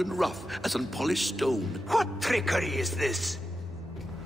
and rough as unpolished stone. What trickery is this?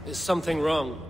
Is something wrong?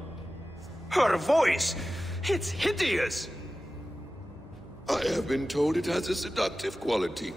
Her voice! It's hideous! I have been told it has a seductive quality.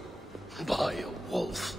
By a wolf.